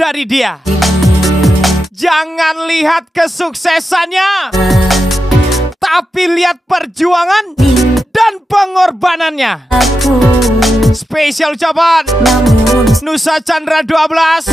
dari dia. Jangan lihat kesuksesannya, tapi lihat perjuangan dan pengorbanannya. Spesial ucapan Nusa Chandra 12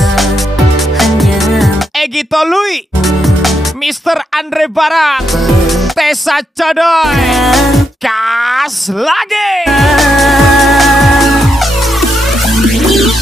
Egi Tolui Mr. Andre Barat Tessa Codoy Kas lagi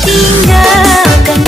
Tinggalkan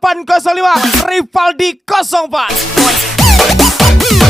0805 Rivaldi 04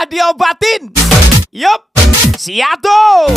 nggak diobatin. Yup. Siato.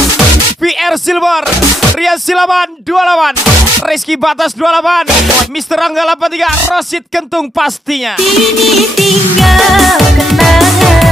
PR Silver. Rian Silaman 28. Rizky Batas 28. Mister Angga 83. Rosit Kentung pastinya. Ini tinggal kenangan.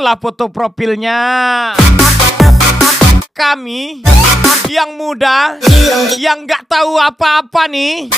lah foto profilnya. Kami yang muda, yang nggak tahu apa-apa nih,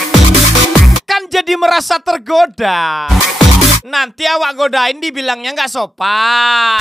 kan jadi merasa tergoda. Nanti awak godain dibilangnya nggak sopan.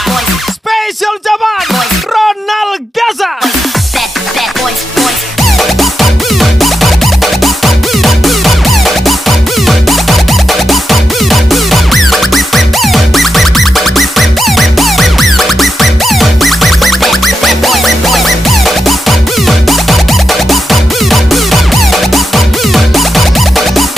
Special jaman Ronald Gaza. Bad, bad boys, boys.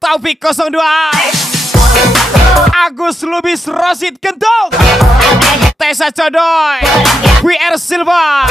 Taufik 02 Agus Lubis Rosit Kentong Tessa Codoy. WR Silva.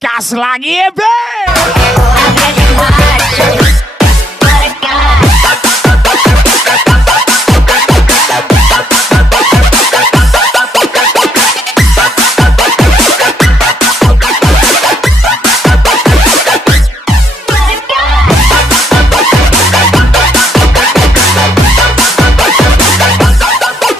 Kas lagi ya,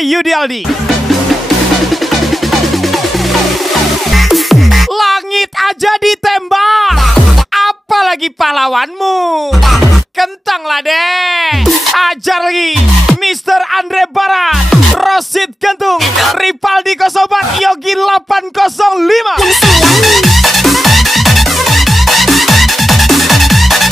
Yudi Aldi. Langit aja ditembak, apalagi pahlawanmu. Kentanglah deh, ajar lagi Mister Andre Barat, Rosid Gentung, Ripaldi Kosobat, Yogi 805.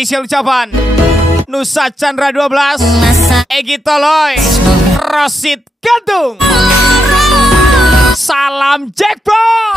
spesial ucapan. Nusa Chandra 12 Egi Toloy Rosit Gadung. Salam Jackpot!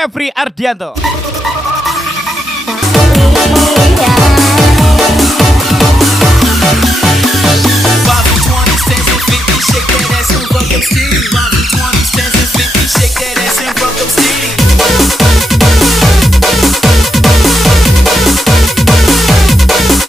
Jeffrey Ardianto.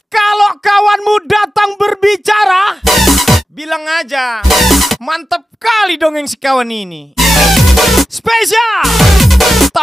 Kalau kawanmu datang berbicara, bilang aja, mantep kali dong yang si kawan ini.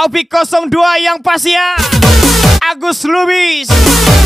Taufik 02 yang pasti ya. Agus Lubis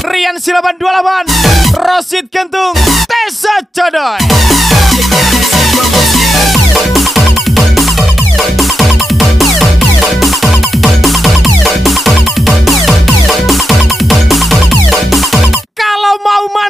Rian Silaban 28 Rosid Kentung Tessa Codoy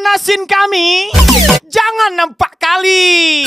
manasin kami, jangan nampak kali.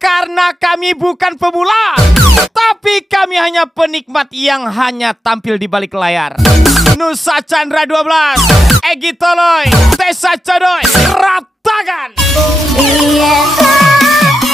Karena kami bukan pemula, tapi kami hanya penikmat yang hanya tampil di balik layar. Nusa Chandra 12, Egi Toloy, Tessa Codoy, ratakan. Aku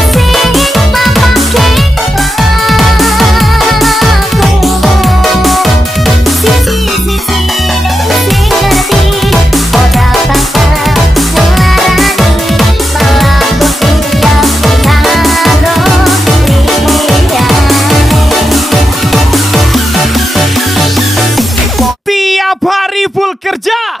kerja,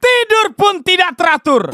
tidur pun tidak teratur.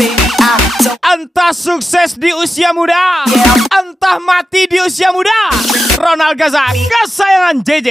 Entah sukses di usia muda, entah mati di usia muda. Ronald Gaza, kesayangan JJ.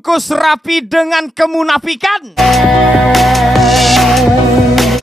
Terbungkus rapi dengan kemunafikan.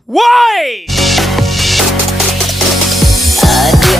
Woi!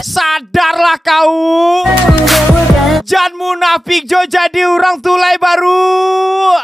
Sadarlah kau Jangan munafik jo jadi orang tulai baru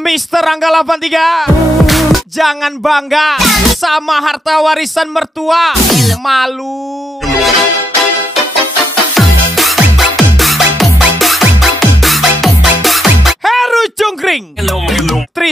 Mister Angga 83 Jangan bangga sama harta warisan mertua Malu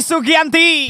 Sugianti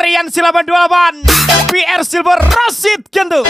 Rian Silaban 28 PR Silver Rasid Gentu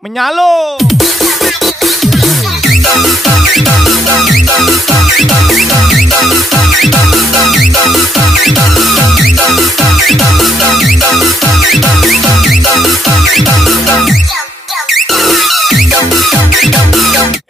Menyalo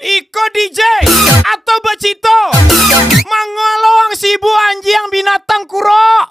Iko DJ atau Becito. Mengolong si bu anjing binatang kuro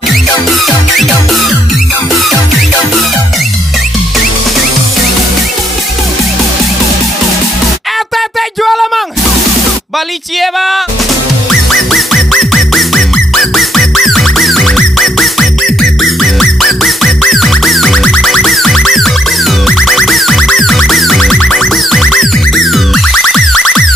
Balichieva.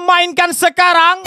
Mainkan sekarang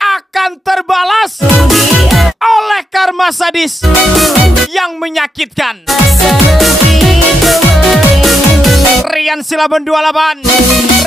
akan terbalas oleh karma sadis yang menyakitkan. Rian Silaban 28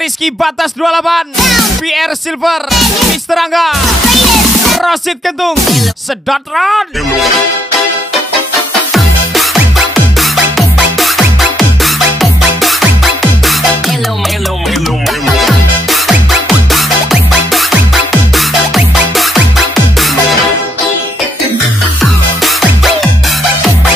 Rizky Batas 28 PR Silver Mister Angga Rosid Kentung Sedot Ron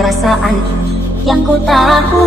perasaan ini Yang ku tahu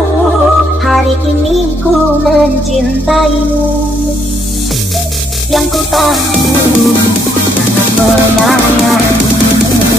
Hari ini ku mencintaimu Yang ku tahu Sangat menyayangimu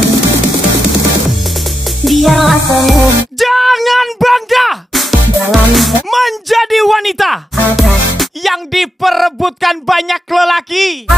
Biarlah semua Jangan bangga dalam menjadi wanita yang diperebutkan banyak lelaki.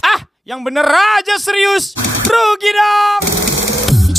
Ah, yang bener aja serius. Rugi dong.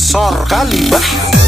Sor kali bah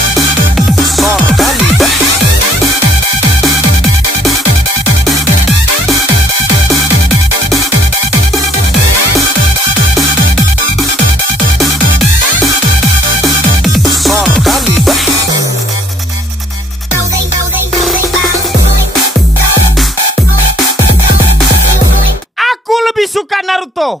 Naruto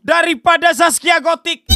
daripada Saskia Gotik.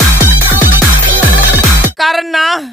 Karena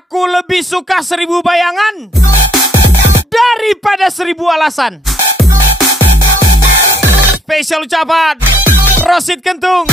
aku lebih suka seribu bayangan daripada seribu alasan. Spesial ucapan Rosid Kentung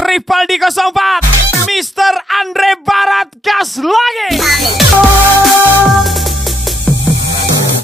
Ripaldi 04 Mr. Andre Barat Gas lagi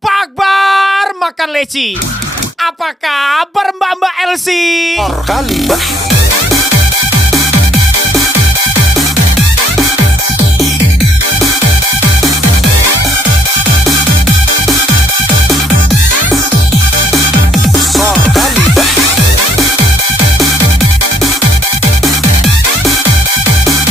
Pakbar makan leci Apa kabar mbak mbak Elsie? Sor kali bah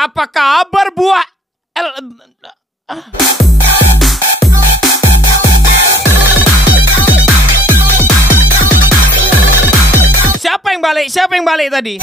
Apa kabar buah L Siapa yang balik? Siapa yang balik tadi?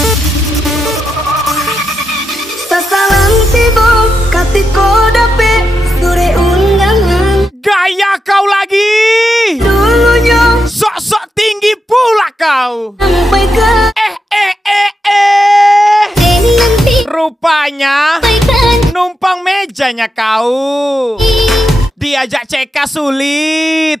Sulit.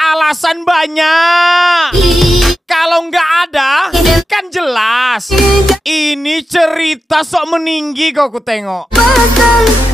Alasan banyak. Kalau nggak ada, kan jelas. Ini cerita sok meninggi kau ku tengok.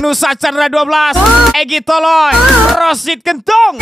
Nusa Chandra 12, Egi Toloy, Rosid Kentong.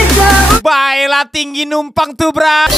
Baiklah tinggi numpang tuh, bra.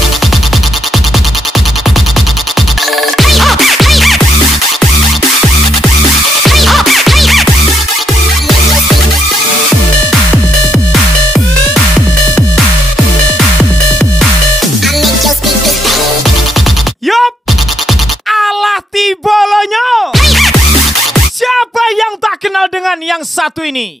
Dengan yang satu ini?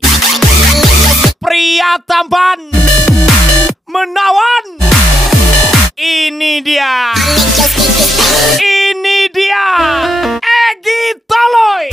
Pria tampan, menawan. Ini dia. Ini dia. Egi Toloy.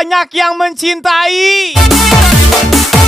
Banyak yang mencintai.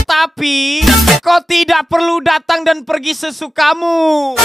Tapi kau tidak perlu datang dan pergi sesukamu.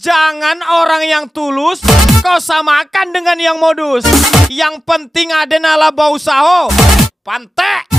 Jangan orang yang tulus kau samakan dengan yang modus. Yang penting ada nala bau saho. Pantek.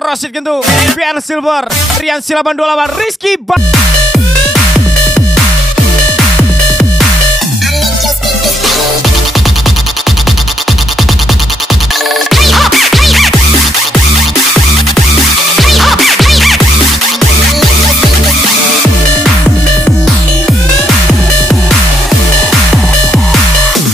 Rosid Gentu, BR Silver, Rian Silaban 28, Rizky ba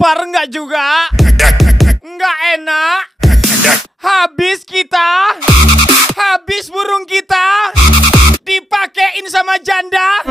Sabar nggak juga? Nggak enak? Habis kita? Habis burung kita? Dipakein sama janda?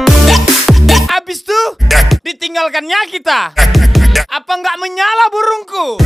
Habis tuh ditinggalkannya kita? Apa nggak menyala burungku?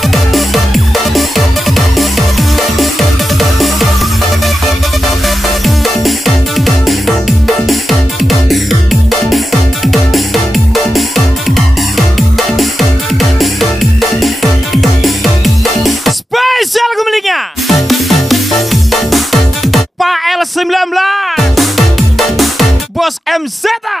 Boss M7. MZ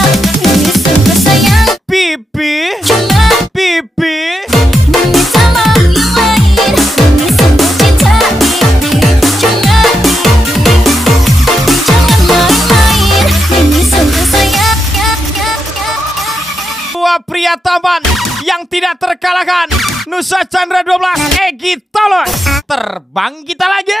tidak terkalahkan. Nusa Chandra 12, Egi Tolos. Terbang kita lagi.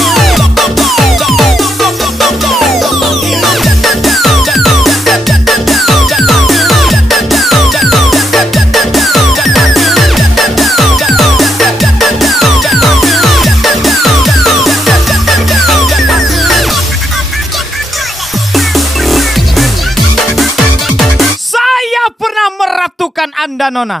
Anda, Nona.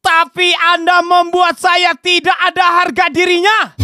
Tapi Anda membuat saya tidak ada harga dirinya.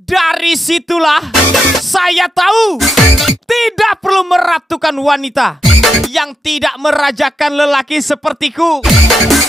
Dari situlah saya tahu tidak perlu meratukan wanita yang tidak merajakan lelaki sepertiku.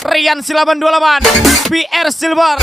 Rian Silaban 28, BR Silver,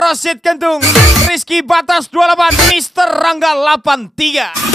Rosid Kentung, Rizky Batas 28, Mister Rangga 83.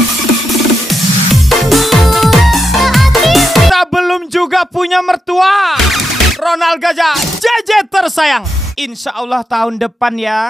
Kita belum juga punya mertua. Ronald Gajah, JJ tersayang. Insya Allah tahun depan ya.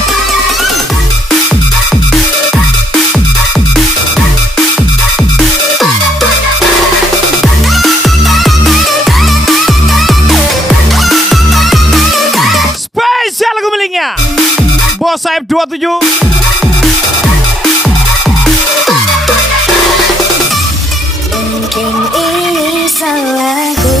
Salahku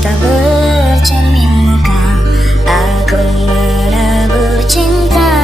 Tak bercermin muka Aku menabur cinta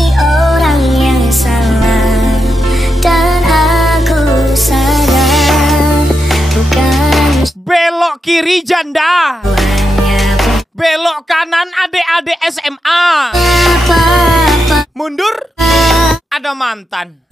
Di orang yang salah. Dan aku sadar Bukan Belok kiri janda. Belok kanan adik-adik SMA Mundur. Ada mantan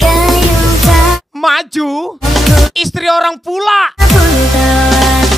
Maju istri orang pula.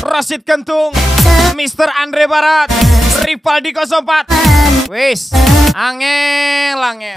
Rosid Kentung Mr. Andre Barat Rivaldi 04 Wis Angel angel.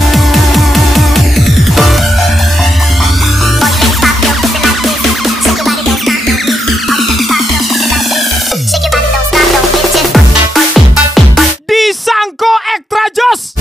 Disangko Extra Jos.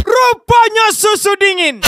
Rupanya susu dingin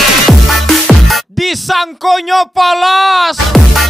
Disangkonya polos.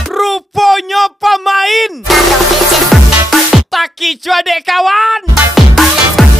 Rupanya pemain. Taki adek kawan.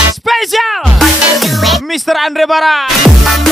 Spesial. Mr. Andre Bara.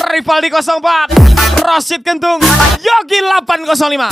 Rivaldi 04 Rosid Kentung. Yogi 805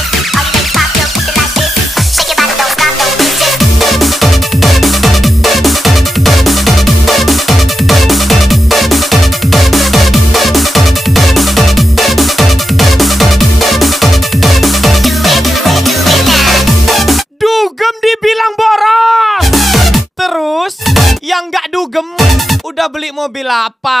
mobil apa?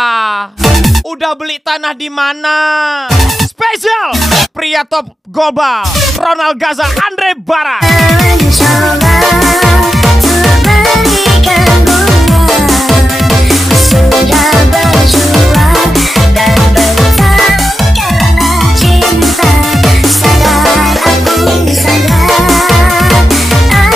Udah beli tanah di mana? Spesial pria top global Ronald Gaza Andre Barat. Sudah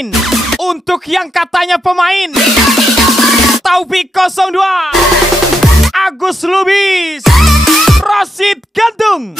bermain untuk yang katanya pemain. Taufik 02, Agus Lubis, Rosid Gantung,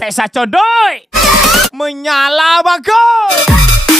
Tessa Codoy, Menyala Bagus.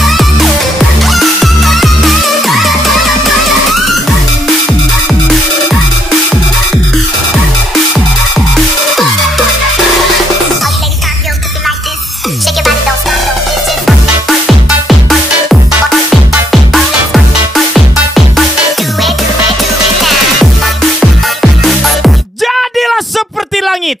Langit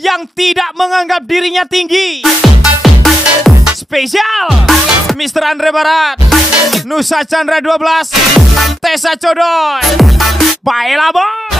yang tidak menganggap dirinya tinggi. Spesial Mr. Andre Barat, Nusa Chandra 12, Tessa Codoy. Baiklah, Boy.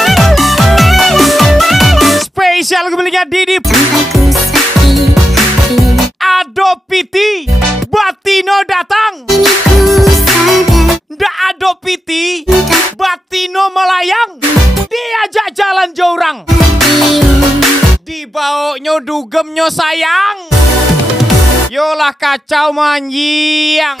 Kacau manjiang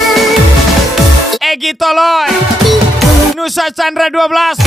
Egi Toloy Nusa Chandra 12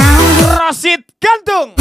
Rosid Gantung.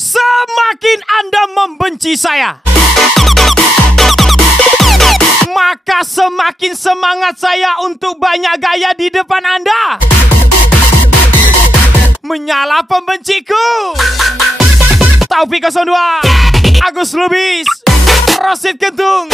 Semakin Anda membenci saya semakin semangat saya untuk banyak gaya di depan Anda. Menyala pembenciku. Taufik 02 Agus Lubis. Rosid Kentung.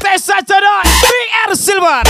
Tessa Codot. BR Silver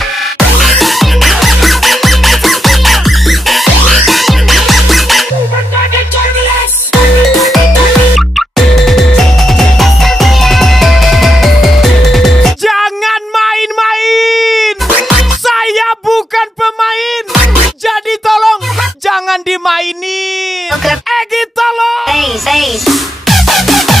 jangan dimainin. Eh gitu loh. Hey, hey.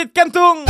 Sigit Kentung,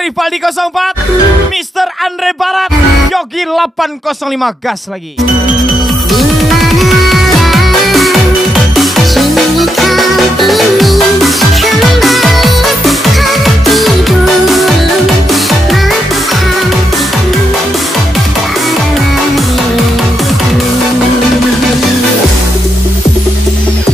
Rivaldi 04, Mister Andre Barat, Yogi 805 gas lagi. Di mana,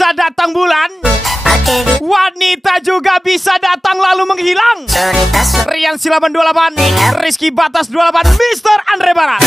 bisa datang bulan. Wanita juga bisa datang lalu menghilang. Rian Silaban 28 Rizky Batas 28 Mister Andre Barat.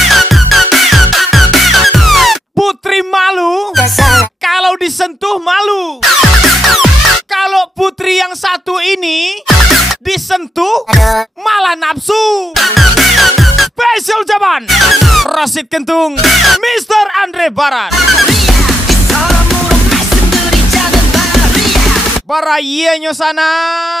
pequeño sana.